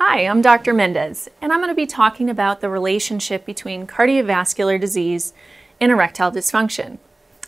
Hi, I'm Dr. Mendez, and I'm going to be talking about the relationship between cardiovascular disease and erectile dysfunction.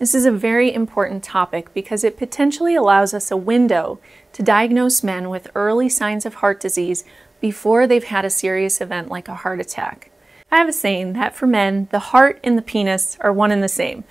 This is a very important topic because it potentially allows us a window to diagnose men with early signs of heart disease before they've had a serious event like a heart attack. I have a saying that for men, the heart and the penis are one and the same.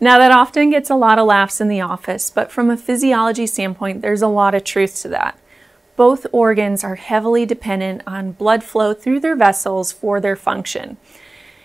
Now, that often gets a lot of laughs in the office, but from a physiology standpoint, there's a lot of truth to that. Both organs are heavily dependent on blood flow through their vessels for their function.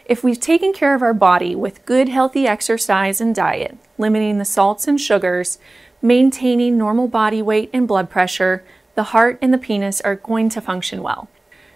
If we've taken care of our body with good, healthy exercise and diet, limiting the salts and sugars, maintaining normal body weight and blood pressure, the heart and the penis are going to function well.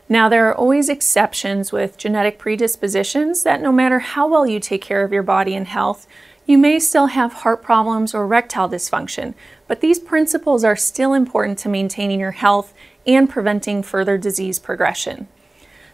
Now, there are always exceptions with genetic predispositions that no matter how well you take care of your body and health, you may still have heart problems or erectile dysfunction, but these principles are still important to maintaining your health and preventing further disease progression.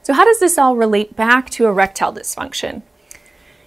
So, how does this all relate back to erectile dysfunction?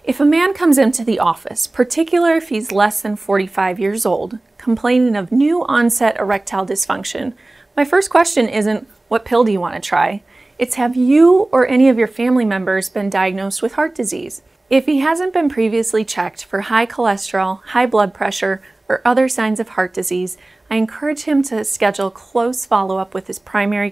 If a man comes into the office, particularly if he's less than 45 years old, complaining of new onset erectile dysfunction, my first question isn't, What pill do you want to try? It's, Have you or any of your family members been diagnosed with heart disease? If he hasn't been previously checked for high cholesterol, high blood pressure, or other signs of heart disease, I encourage him to schedule close follow up with his primary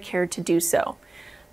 care to do so.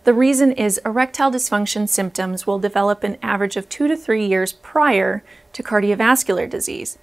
The reason is erectile dysfunction symptoms will develop an average of two to three years prior to cardiovascular disease.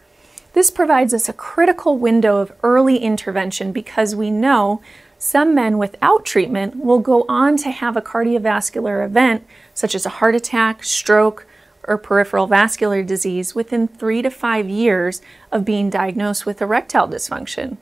This provides us a critical window of early intervention because we know some men without treatment will go on to have a cardiovascular event such as a heart attack, stroke, or peripheral vascular disease within three to five years of being diagnosed with erectile dysfunction.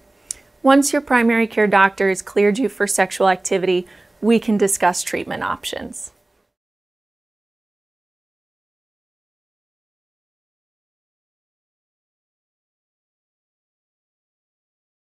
Once your primary care doctor has cleared you for sexual activity, we can discuss treatment options.